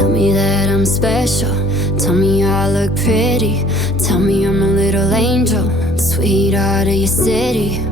Tell me that I'm special. Tell me I look pretty. Tell me I'm a little angel, sweetheart of your city.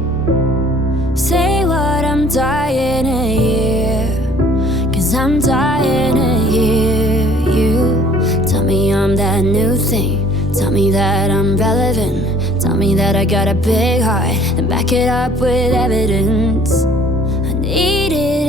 Say what I'm dying to hear. Cause I'm dying to hear you. Tell me I'm that new thing. Tell me that I'm relevant. Tell me that I got a big heart and back it up with evidence. I need it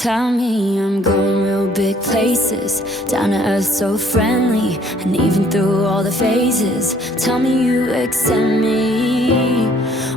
Tell me I'm going real big places. Down to earth, so friendly. And even through all the phases, tell me you accept me.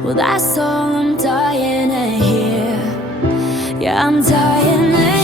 Well, that's all I'm dying to hear. Yeah, I'm dying to hear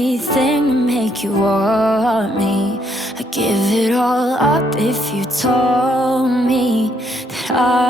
anything to make you want me. I'd give it all up if you told me that I'd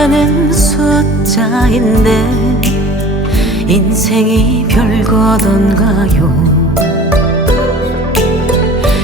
되는 숫자인데 인생이 별거던가요?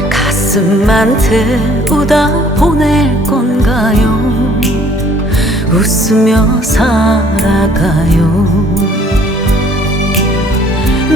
가슴만 태우다 보낼 건가요? 웃으며 살아가요?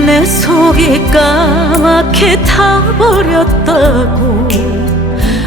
내 속이 까맣게 타버렸다고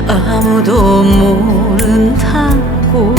아무도 모른다고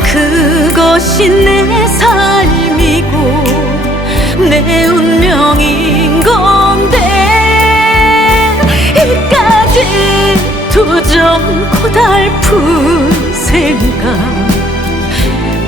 그것이 내 삶이고 내 운명인 건데 이까지 두점 고달픈 생각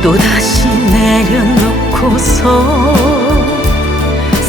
또다시 내려놓고서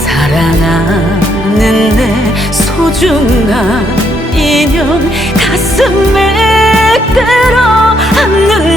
사랑하는 내 소중한 인연 가슴에 끌어안는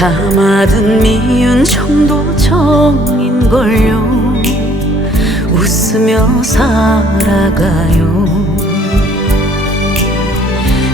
담아둔 미운 정도 정인걸요. 웃으며 살아가요.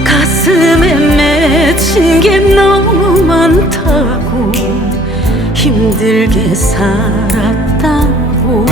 가슴에 맺힌 게 너무 많다고 힘들게 살았다고.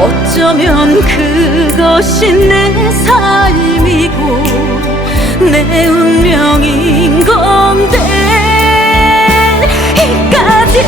어쩌면 그것이 내 삶이고 내 운명인 건데 이까지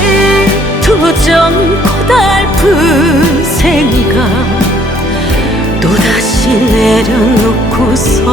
도전 고달픈 생각 또다시 내려놓고서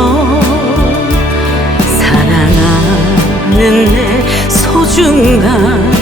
사랑하는 내 소중한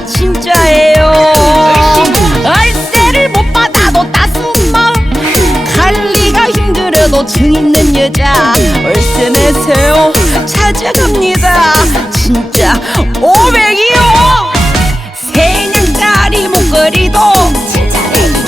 진짜 진짜예요. 월세를 못 받아도 따스운 마음. 관리가 힘들어도 정 있는 여자. 월세 내세요. 찾아갑니다. 진짜 500이요. 세 냥짜리 목걸이도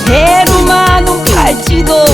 개로만 운 팔찌도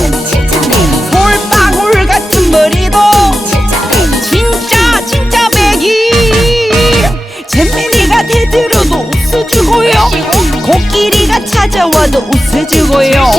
웃어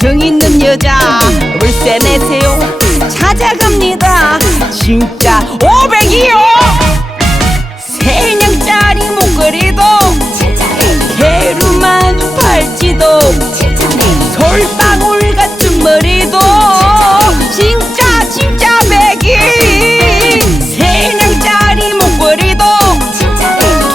정 있는 여자. 월세 내세요. 찾아갑니다. 진짜 500이요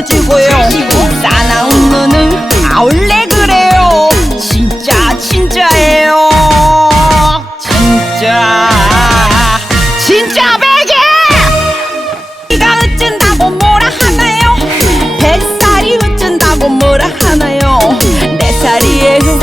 찾아와도 웃어주고요. 싸나운 너는 아 원래 그래요. 진짜 진짜예요. 진짜. 진짜 배기 이가 어쩐다고 뭐라 하나요? 뱃살이 어쩐다고 뭐라 하나요? 내 살이에요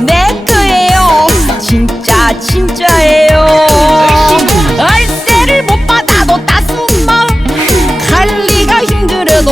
내 거예요. 진짜 진짜예요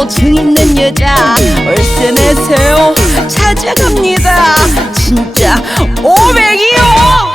힘들어도 정 있는 여자 월세 내세요. 찾아갑니다. 진짜 500이요.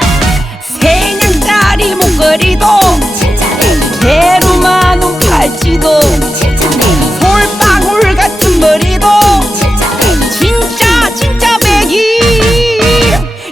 세 냥짜리 목걸이도 게루만 운 팔찌도 솔방울 같은 머리도 진짜 진짜 배기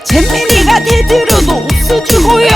잼민이가 대들어도 웃어주고요.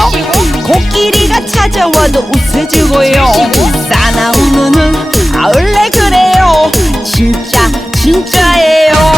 코끼리가 찾아와도 웃어주고요 진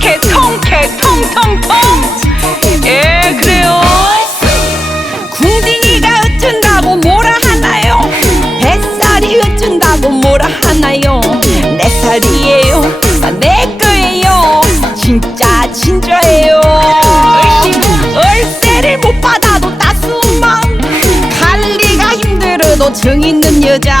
정 있는 여자.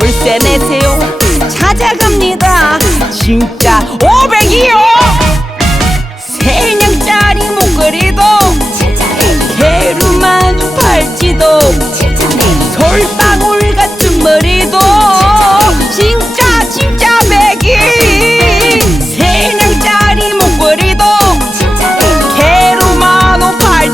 월세 내세요. 찾아갑니다. 진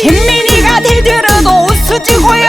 잼민이가 대들어도 웃어지고요.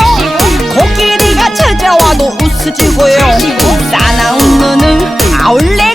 코끼리가 찾아와도 웃어지고요. 싸나운 너는 아울래